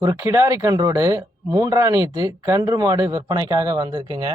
ஒரு கிடாரி கன்றோடு மூன்றாணியத்து கன்று மாடு விற்பனைக்காக வந்திருக்குங்க.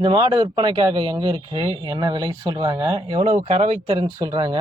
இந்த மாடு விற்பனைக்காக எங்கே இருக்குது என்ன விலை சொல்கிறாங்க எவ்வளவு கறவை திறன் சொல்கிறாங்க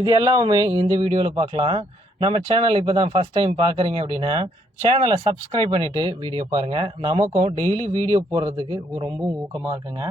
இது எல்லாமே இந்த வீடியோவில் பார்க்கலாம் நம்ம சேனல் இப்போ தான் ஃபஸ்ட் டைம் பார்க்குறீங்க அப்படின்னா சேனலை சப்ஸ்கிரைப் பண்ணிவிட்டு வீடியோ பாருங்கள் நமக்கும் டெய்லி வீடியோ போடுறதுக்கு ரொம்பவும் ஊக்கமாக இருக்குங்க.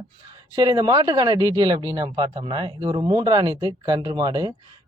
சரி இந்த மாட்டுக்கான டீட்டெயில் அப்படின்னு நம்ம பார்த்தோம்னா இது ஒரு மூன்றாம் கன்று மாடு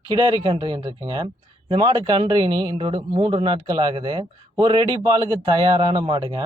கிடாரி கன்று இருக்குங்க இந்த மாடு கன்று இனி இன்றோடு மூன்று நாட்கள் ஆகுது. ஒரு ரெடி பாலுக்கு தயாரான மாடுங்க.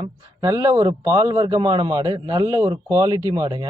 நல்ல ஒரு பால் வர்க்கமான மாடு நல்ல ஒரு குவாலிட்டி மாடுங்க.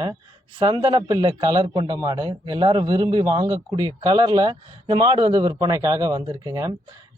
சந்தன பிள்ளை கலர் கொண்ட மாடு. எல்லாரும் விரும்பி வாங்கக்கூடிய கலரில் இந்த மாடு வந்து விற்பனைக்காக வந்திருக்குங்க.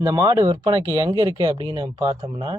இந்த மாடு விற்பனைக்கு எங்கே இருக்குது அப்படின்னு நம்ம பார்த்தோம்னா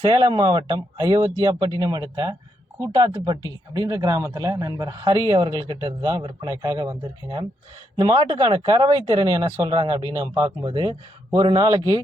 சேலம் மாவட்டம் அயோத்தியாப்பட்டினம் அடுத்த கூட்டாத்துப்பட்டி அப்படின்ற கிராமத்தில் நண்பர் ஹரி அவர்கள்கிட்ட இருந்து தான் விற்பனைக்காக வந்திருக்குங்க. இந்த மாட்டுக்கான கறவை திறன் என்ன சொல்கிறாங்க அப்படின்னு நம்ம பார்க்கும்போது ஒரு நாளைக்கு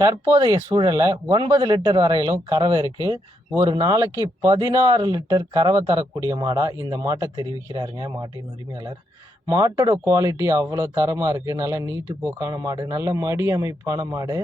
தற்போதைய சூழலில் ஒன்பது லிட்டர் வரையிலும் கறவை இருக்குது ஒரு நாளைக்கு பதினாறு லிட்டர் கறவை தரக்கூடிய மாடாக இந்த மாட்டை தெரிவிக்கிறாருங்க மாட்டின் உரிமையாளர். மாட்டோட குவாலிட்டி அவ்வளோ தரமாக இருக்குது நல்ல நீட்டு போக்கான மாடு நல்ல மடி அமைப்பான மாடு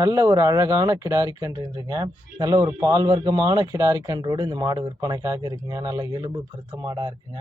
நல்ல ஒரு அழகான கிடாரிக்கன்றுங்க நல்ல ஒரு பால் வர்க்கமான கிடாரிக்கன்றோடு இந்த மாடு விற்பனைக்காக இருக்குங்க. நல்ல எலும்பு பெருத்த மாடாக இருக்குங்க.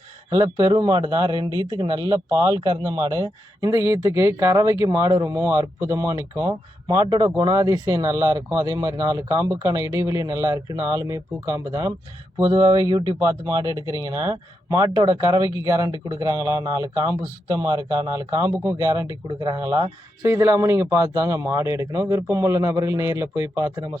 நல்ல பெரும் மாடு தான். ரெண்டு ஈத்துக்கு நல்ல பால் கறந்த மாடு. இந்த ஈத்துக்கு கறவைக்கு மாடு ரொம்ப அற்புதமாக நிற்கும் மாட்டோட குணாதிசயம் நல்லா இருக்கும். அதே மாதிரி நாலு காம்புக்கான இடைவெளி நல்லா இருக்குது நாலுமே பூ காம்பு தான். பொதுவாகவே யூடியூப் பார்த்து மாடு எடுக்கிறீங்கன்னா மாட்டோட கறவைக்கு கேரண்டி கொடுக்குறாங்களா? நாலு காம்பு சுத்தமாக இருக்கா? நாலு காம்புக்கும் கேரண்டி கொடுக்குறாங்களா? ஸோ இது இல்லாமல் நீங்கள் பார்த்து தாங்க மாடு எடுக்கணும். விருப்பமுள்ள நபர்கள் நேரில் போய் பார்த்து நம்ம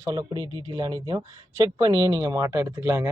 சொல்லக்கூடிய டீட்டெயில் அனைத்தையும் செக் பண்ணியே நீங்கள் மாட்டை எடுத்துக்கலாங்க.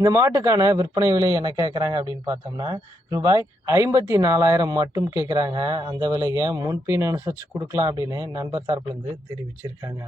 இந்த மாட்டுக்கான விற்பனை விலை என்ன கேட்குறாங்க அப்படின்னு பார்த்தோம்னா ரூபாய் ஐம்பத்தி நாலாயிரம் மட்டும் கேட்குறாங்க அந்த விலையை முன்பின் அனுசரித்து கொடுக்கலாம் அப்படின்னு நண்பர் தரப்புலேருந்து தெரிவிச்சிருக்காங்க.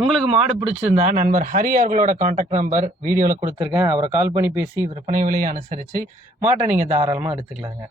உங்களுக்கு மாடு பிடிச்சிருந்தா நண்பர் ஹரி அவர்களோட காண்டாக்ட் நம்பர் வீடியோவில் கொடுத்துருக்கேன். அவரை கால் பண்ணி பேசி விற்பனை விலையை அனுசரித்து மாட்டை நீங்கள் தாராளமாக எடுத்துக்கலாங்க.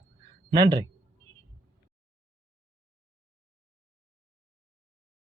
நன்றி.